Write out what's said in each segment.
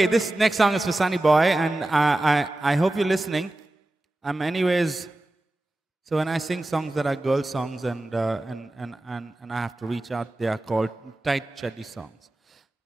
Okay, this next song is for Sunny Boy, and I, I, I hope you're listening. I'm, anyways, so when I sing songs that are girl songs and, uh, and, and, and, and I have to reach out, they are called tight chaddi songs.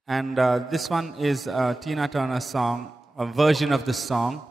And uh, this one is uh, Tina Turner's song, a version of the song.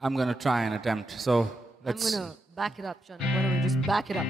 I'm going to try and attempt. So let's. I'm going to back it up, Sean. Why don't we just back it up?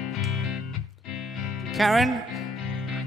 Karen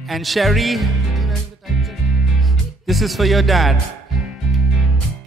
and Sherry, this is for your dad.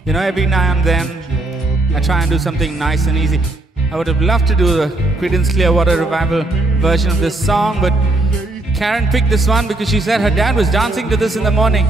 You know, every now and then I try and do something nice and easy. I would have loved to do the Creedence Clearwater Revival version of this song, but Karen picked this one because she said her dad was dancing to this in the morning.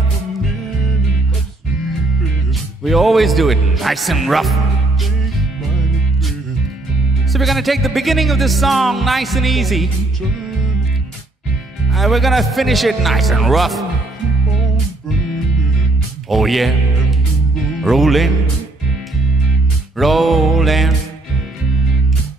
We always do it nice and rough. So we're going to take the beginning of this song nice and easy. And we're going to finish it nice and rough. Oh yeah. Rolling, rolling,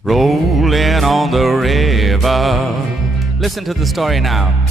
rolling on the river. Listen to the story now.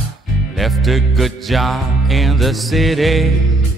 Left a good job in the city,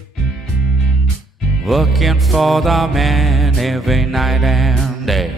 working for the man every night and day.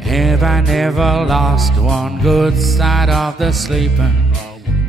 Have I never lost one good side of the sleeping,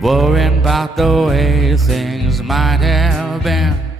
worrying about the way things might have been?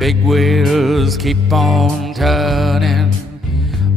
Big wheels keep on turning.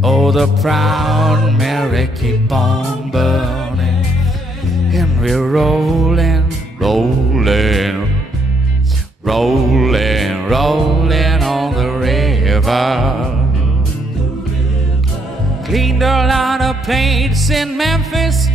Oh, the proud Mary keep on burning. And we're rolling, rolling, rolling, rolling on the river. Cleaned a lot of plates in Memphis.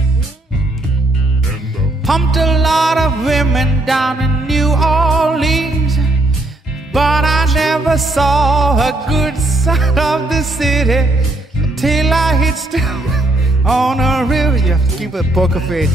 Pumped a lot of women down in New Orleans. But I never saw a good side of the city till I hitched on a river. You have to keep a poker face.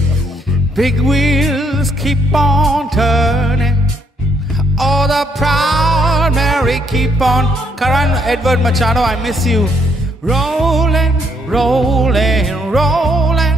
Big wheels keep on turning. Oh, the proud Mary keep on. Karan Edward Machado, I miss you. Rolling, rolling, rolling,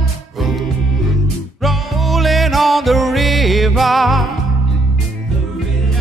rolling on the river.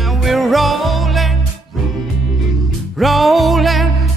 And we're rolling rolling,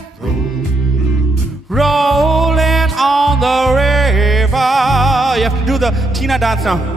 rolling on the river. You have to do the Tina dance now.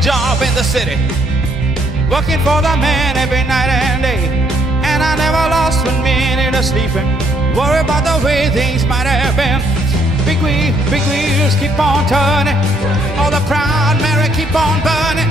Job in the city, working for the man every night and day, and I never sleeping. Worry about the way things might have been. Big wheels, big wheels keep on turning. All the proud Mary keep on burning.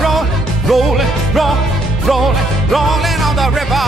Roll, rolling, roll, rolling, rolling on the river.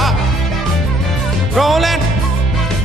Rolling,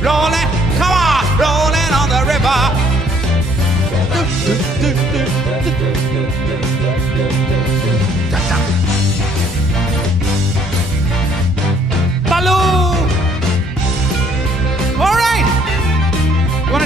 rolling, come on, rolling on the river. Baloo!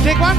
Take one?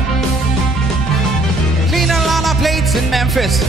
Clean a lot of plates in Memphis.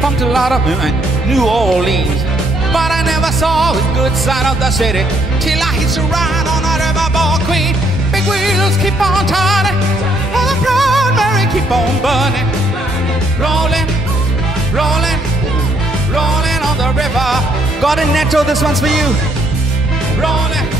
Pumped a lot of New Orleans. But I never saw the good side of the city till I hit a ride on a riverboat queen. Big wheels keep on turning. And the proud Mary keep on burning. Rolling, rolling, rolling on the river. Godwin Netto, this one's for you. Rolling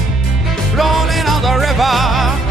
rolling on the river.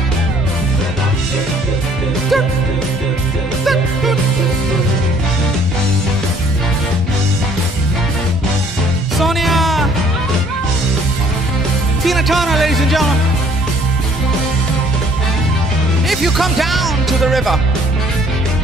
If you come down to the river,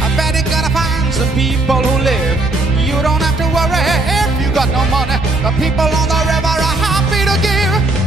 I bet you're gonna find some people who live. You don't have to worry if you got no money. The people on the river are happy to give.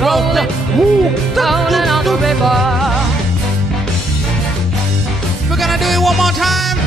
Rolling, Woo. on the river. We're gonna do it one more time.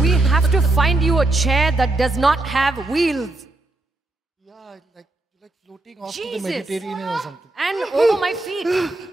We have to find you a chair that does not have wheels. Yeah, like like floating off to the Mediterranean or something. And over my feet.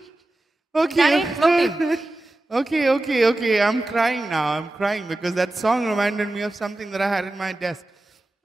Okay. Danny, floating. Okay, okay, okay. I'm crying now. I'm crying because that song reminded me of something that I had in my desk.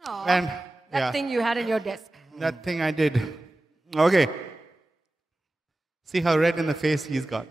Aw, And that yeah, thing you had in your desk. that thing I did. Okay. See how red in the face he's got.